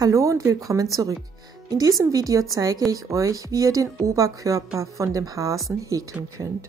Hallo und willkommen zurück. In diesem Video zeige ich euch, wie ihr den Oberkörper von dem Hasen häkeln könnt.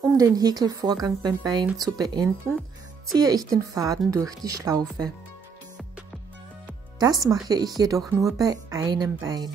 Um den Häkelvorgang beim Bein zu beenden, ziehe ich den Faden durch die Schlaufe. Das mache ich jedoch nur bei einem Bein.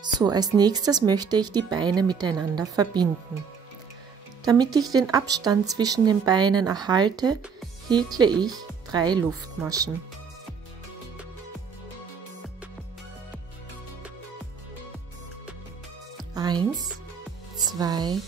So, als nächstes möchte ich die Beine miteinander verbinden. Damit ich den Abstand zwischen den Beinen erhalte, häkle ich drei Luftmaschen. Eins, zwei,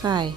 drei.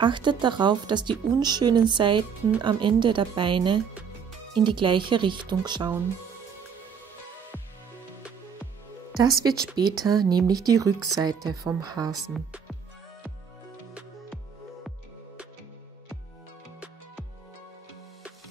Achtet darauf, dass die unschönen Seiten am Ende der Beine in die gleiche Richtung schauen. Das wird später nämlich die Rückseite vom Hasen.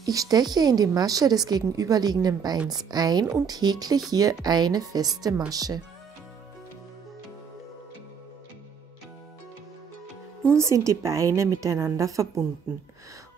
Ich steche in die Masche des gegenüberliegenden Beins ein und häkle hier eine feste Masche. Nun sind die Beine miteinander verbunden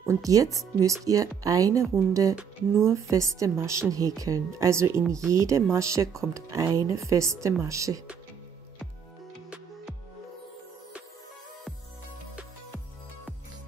und jetzt müsst ihr eine Runde nur feste Maschen häkeln. Also in jede Masche kommt eine feste Masche.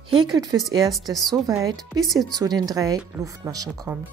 Häkelt fürs erste so weit, bis ihr zu den drei Luftmaschen kommt.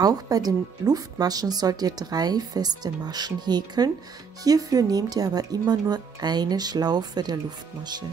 Auch bei den Luftmaschen sollt ihr drei feste Maschen häkeln. Hierfür nehmt ihr aber immer nur eine Schlaufe der Luftmasche.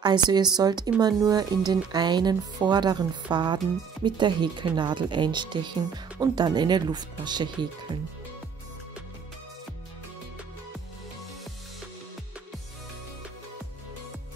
Also ihr sollt immer nur in den einen vorderen Faden mit der Häkelnadel einstechen und dann eine Luftmasche häkeln.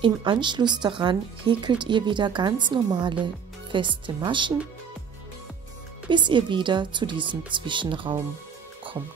Im Anschluss daran häkelt ihr wieder ganz normale feste Maschen bis ihr wieder zu diesem Zwischenraum kommt.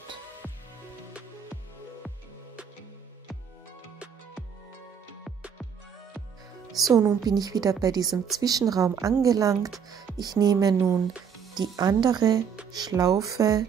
So, nun bin ich wieder bei diesem Zwischenraum angelangt. Ich nehme nun die andere Schlaufe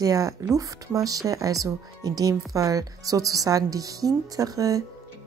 der Luftmasche, also in dem Fall sozusagen die hintere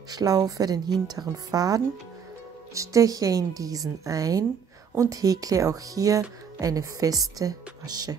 Schlaufe, den hinteren Faden, steche in diesen ein und häkle auch hier eine feste Masche.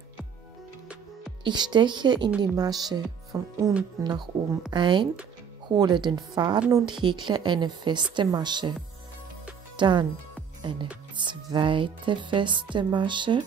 Ich steche in die Masche von unten nach oben ein, hole den Faden und häkle eine feste Masche. Dann eine zweite feste Masche.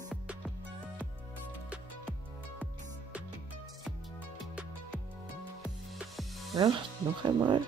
Ja, noch einmal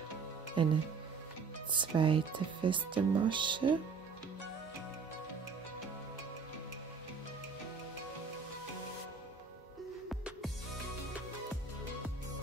eine zweite feste Masche.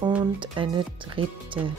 Und eine dritte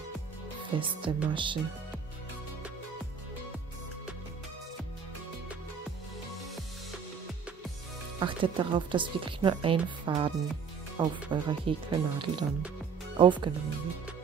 feste Masche. Achtet darauf, dass wirklich nur ein Faden auf eurer Häkelnadel dann aufgenommen wird.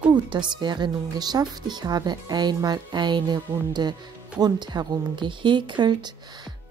Gut, das wäre nun geschafft. Ich habe einmal eine Runde rundherum gehäkelt.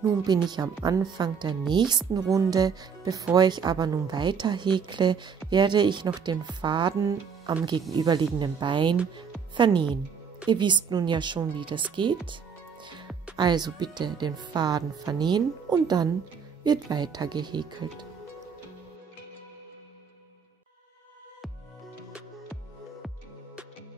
Nun bin ich am Anfang der nächsten Runde. Bevor ich aber nun weiter häkle, werde ich noch den Faden am gegenüberliegenden Bein vernähen. Ihr wisst nun ja schon, wie das geht. Also bitte den Faden vernähen und dann wird weiter gehäkelt.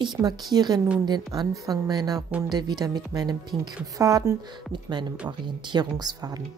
Ich markiere nun den Anfang meiner Runde wieder mit meinem pinken Faden, mit meinem Orientierungsfaden.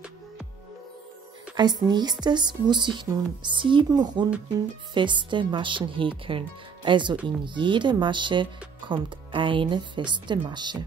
Als nächstes muss ich nun sieben Runden feste Maschen häkeln, also in jede Masche kommt eine feste Masche.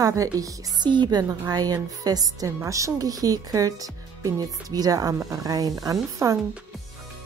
Habe ich sieben Reihen feste Maschen gehäkelt, bin jetzt wieder am Reihenanfang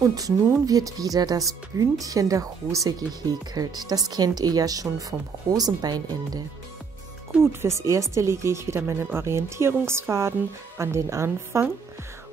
und nun wird wieder das Bündchen der Hose gehäkelt. Das kennt ihr ja schon vom Hosenbeinende. Gut, fürs erste lege ich wieder meinen Orientierungsfaden an den Anfang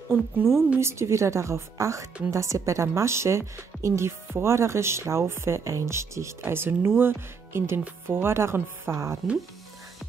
und nun müsst ihr wieder darauf achten, dass ihr bei der Masche in die vordere Schlaufe einsticht, also nur in den vorderen Faden.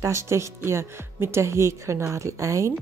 Da stecht ihr mit der Häkelnadel ein,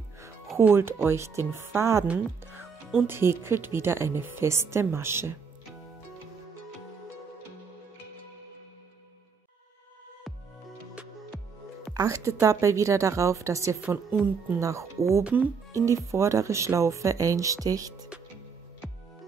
holt euch den Faden und häkelt wieder eine feste Masche. Achtet dabei wieder darauf, dass ihr von unten nach oben in die vordere Schlaufe einstecht.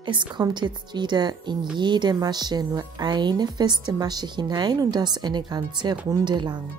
Es kommt jetzt wieder in jede Masche nur eine feste Masche hinein und das eine ganze Runde lang.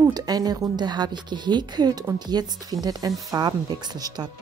Gut, eine Runde habe ich gehäkelt und jetzt findet ein Farbenwechsel statt.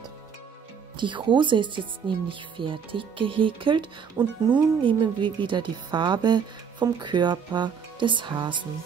Die Hose ist jetzt nämlich fertig gehäkelt und nun nehmen wir wieder die Farbe vom Körper des Hasen.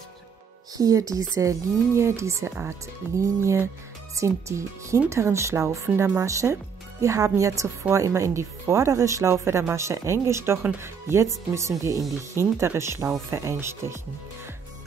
Hier diese Linie, diese Art Linie sind die hinteren Schlaufen der Masche. Wir haben ja zuvor immer in die vordere Schlaufe der Masche eingestochen, jetzt müssen wir in die hintere Schlaufe einstechen.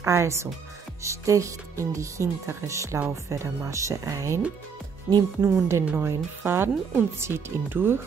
Also stecht in die hintere Schlaufe der Masche ein Nehmt nun den neuen Faden und zieht ihn durch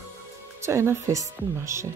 zu einer festen Masche.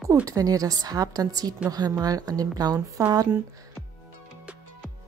Gut, wenn ihr das habt, dann zieht noch einmal an dem blauen Faden,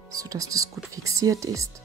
sodass das gut fixiert ist.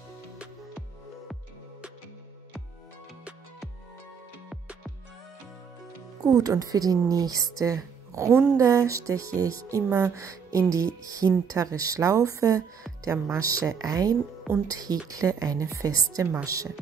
Gut, und für die nächste Runde steche ich immer in die hintere Schlaufe der Masche ein und häkle eine feste Masche.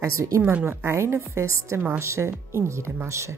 Also immer nur eine feste Masche in jede Masche.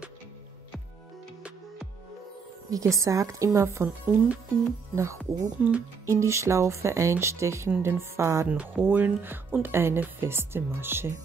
Wie gesagt, immer von unten nach oben in die Schlaufe einstechen, den Faden holen und eine feste Masche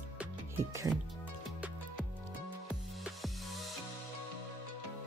häkeln.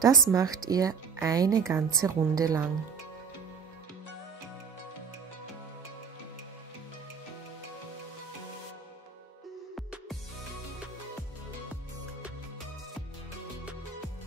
Das macht ihr eine ganze Runde lang.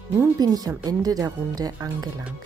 Nun bin ich am Ende der Runde angelangt.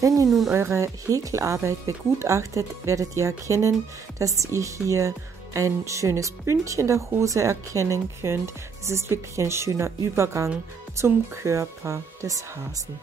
Wenn ihr nun eure Häkelarbeit begutachtet, werdet ihr erkennen, dass ihr hier ein schönes Bündchen der Hose erkennen könnt. Es ist wirklich ein schöner Übergang zum Körper des Hasen.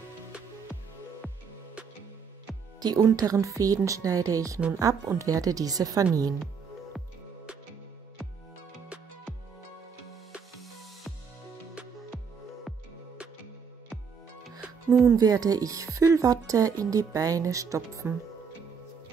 Die unteren Fäden schneide ich nun ab und werde diese vernähen. Nun werde ich Füllwatte in die Beine stopfen.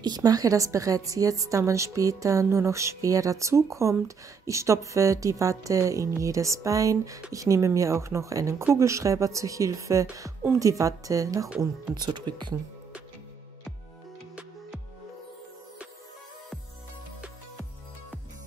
Ich mache das bereits jetzt, da man später nur noch schwer dazukommt. Ich stopfe die Watte in jedes Bein. Ich nehme mir auch noch einen Kugelschreiber zur Hilfe, um die Watte nach unten zu drücken.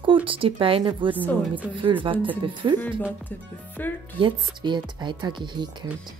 Gut, die Beine wurden so, nun mit Füllwatte befüllt. Füllwatte befüllt. Jetzt wird weiter gehäkelt.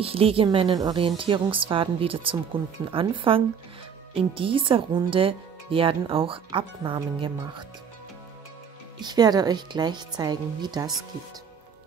Ich lege meinen Orientierungsfaden wieder zum runden Anfang. In dieser Runde werden auch Abnahmen gemacht. Ich werde euch gleich zeigen, wie das geht.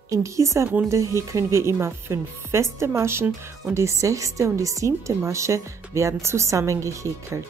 In dieser Runde häkeln wir immer fünf feste Maschen und die sechste und die siebte Masche werden zusammen gehäkelt.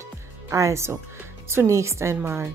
Also zunächst einmal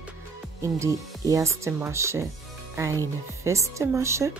in die erste Masche eine feste Masche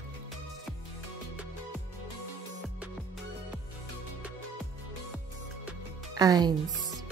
Eins,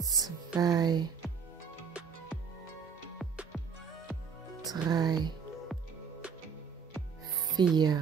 zwei, drei, vier,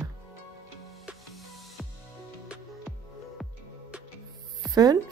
fünf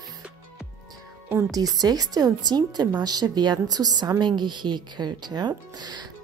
und die sechste und siebte Masche werden zusammengehäkelt. Ja?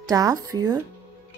Dafür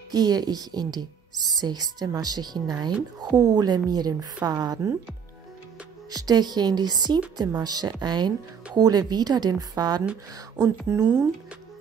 gehe ich in die sechste Masche hinein, hole mir den Faden, steche in die siebte Masche ein, hole wieder den Faden und nun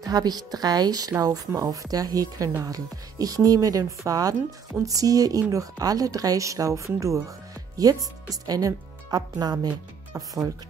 habe ich drei Schlaufen auf der Häkelnadel. Ich nehme den Faden und ziehe ihn durch alle drei Schlaufen durch. Jetzt ist eine Abnahme erfolgt.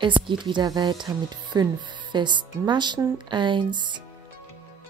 Es geht wieder weiter mit fünf festen Maschen. Eins,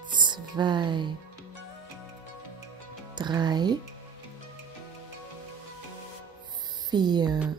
zwei, drei, vier,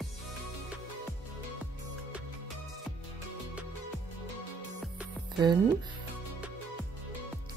fünf.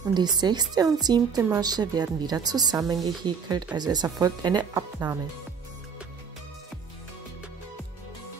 Und die sechste und siebte Masche werden wieder zusammengehäkelt, also es erfolgt eine Abnahme.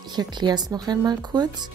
Ich erkläre es noch einmal kurz.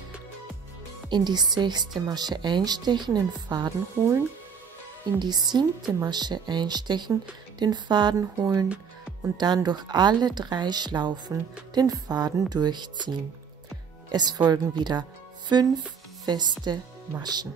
In die sechste Masche einstechen, den Faden holen, in die siebte Masche einstechen, den Faden holen und dann durch alle drei Schlaufen den Faden durchziehen. Es folgen wieder fünf feste Maschen.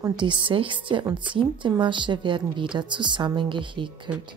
Und die sechste und siebte Masche werden wieder zusammengehäkelt.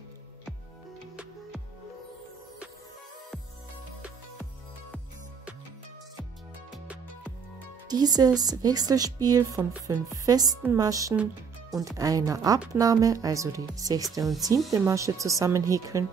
Dieses Wechselspiel von fünf festen Maschen und einer Abnahme, also die sechste und siebte Masche zusammenhäkeln,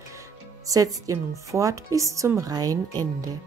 setzt ihr nun fort bis zum Reihenende.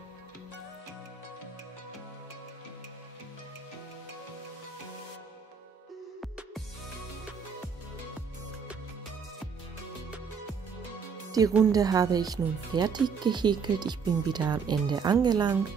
Die Runde habe ich nun fertig gehäkelt. Ich bin wieder am Ende angelangt.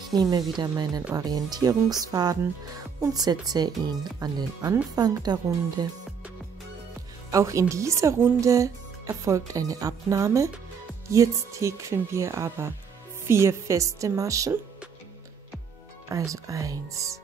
Ich nehme wieder meinen Orientierungsfaden und setze ihn an den Anfang der Runde. Auch in dieser Runde erfolgt eine Abnahme. Jetzt häkeln wir aber vier feste Maschen. Also eins,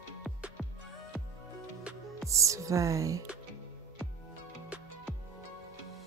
zwei,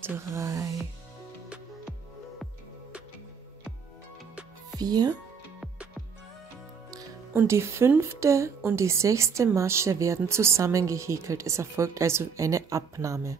drei, 4 und die fünfte und die sechste Masche werden zusammengehäkelt. Es erfolgt also eine Abnahme.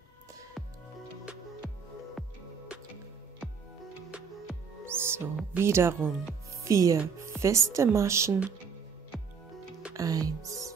So, wiederum vier feste Maschen. Eins,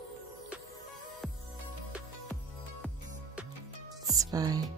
zwei,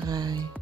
drei,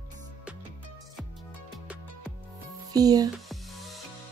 4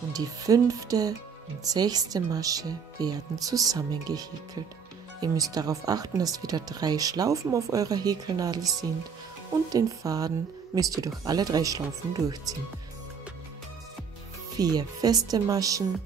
und die fünfte und sechste Masche werden zusammengehäkelt. Ihr müsst darauf achten, dass wieder drei Schlaufen auf eurer Häkelnadel sind und den Faden müsst ihr durch alle drei Schlaufen durchziehen. Vier feste Maschen,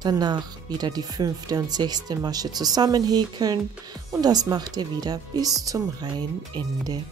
danach wieder die fünfte und sechste Masche zusammenhäkeln und das macht ihr wieder bis zum Reihenende.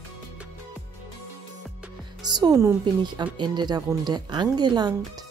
So, nun bin ich am Ende der Runde angelangt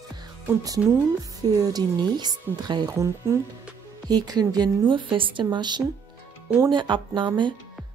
und nun für die nächsten drei Runden häkeln wir nur feste Maschen ohne Abnahme,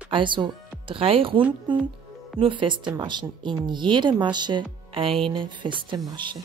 also drei Runden nur feste Maschen. In jede Masche eine feste Masche.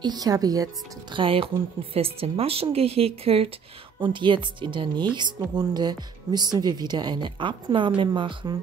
Ich habe jetzt drei Runden feste Maschen gehäkelt und jetzt in der nächsten Runde müssen wir wieder eine Abnahme machen.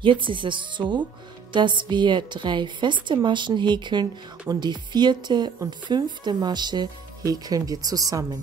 Jetzt ist es so, dass wir drei feste Maschen häkeln und die vierte und fünfte Masche häkeln wir zusammen.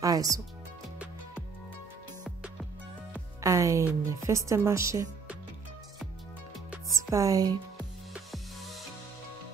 Also eine feste Masche, zwei,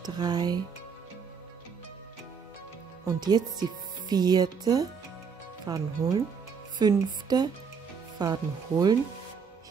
drei, und jetzt die vierte, Faden holen, fünfte, Faden holen,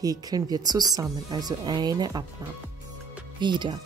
häkeln wir zusammen, also eine Abnahme. Wieder.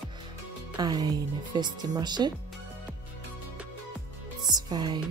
Eine feste Masche, zwei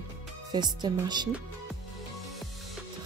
feste Maschen,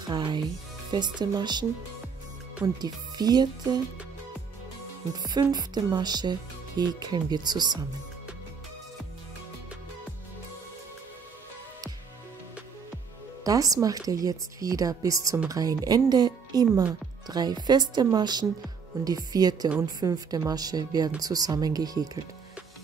drei feste Maschen. Und die vierte und fünfte Masche häkeln wir zusammen. Das macht ihr jetzt wieder bis zum Reihenende, immer drei feste Maschen und die vierte und fünfte Masche werden zusammengehäkelt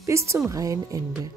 bis zum Reihenende.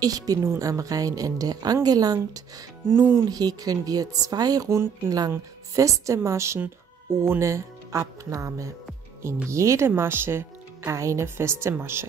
Ich bin nun am Reihenende angelangt. Nun häkeln wir zwei Runden lang feste Maschen ohne Abnahme. In jede Masche eine feste Masche,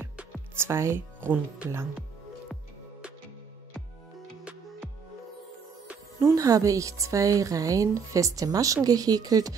zwei Runden lang. Nun habe ich zwei Reihen feste Maschen gehäkelt.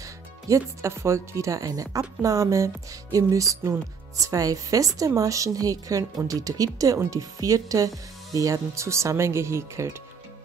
Jetzt erfolgt wieder eine Abnahme. Ihr müsst nun zwei feste Maschen häkeln und die dritte und die vierte werden zusammengehäkelt.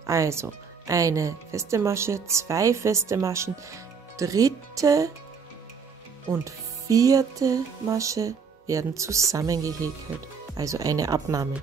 Also eine feste Masche, zwei feste Maschen, dritte und vierte Masche werden zusammengehäkelt, also eine Abnahme.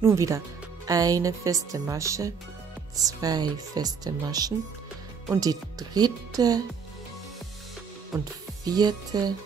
Nun wieder eine feste Masche, zwei feste Maschen und die dritte und vierte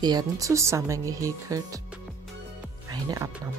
werden zusammengehäkelt. Eine Abnahme.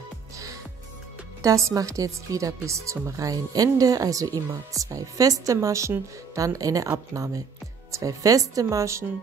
Das macht jetzt wieder bis zum Reihenende, also immer zwei feste Maschen, dann eine Abnahme. Zwei feste Maschen,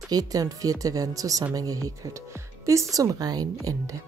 dritte und vierte werden zusammengehäkelt bis zum Reihenende.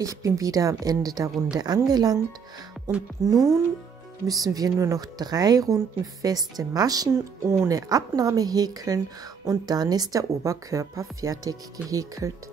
Ich bin wieder am Ende der Runde angelangt und nun müssen wir nur noch drei Runden feste Maschen ohne Abnahme häkeln und dann ist der Oberkörper fertig gehäkelt.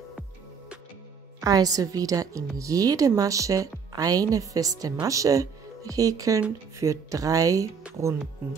Also wieder in jede Masche eine feste Masche häkeln für drei Runden.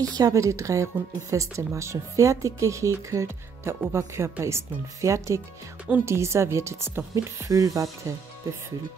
Ich habe die drei Runden feste Maschen fertig gehäkelt, der Oberkörper ist nun fertig und dieser wird jetzt noch mit Füllwatte befüllt.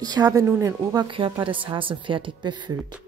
Ich habe nun den Oberkörper des Hasen fertig befüllt.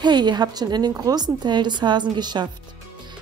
Hey, ihr habt schon einen großen Teil des Hasen geschafft.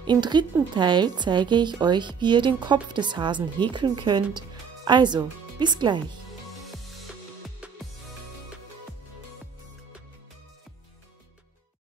Im dritten Teil zeige ich euch, wie ihr den Kopf des Hasen häkeln könnt. Also, bis gleich.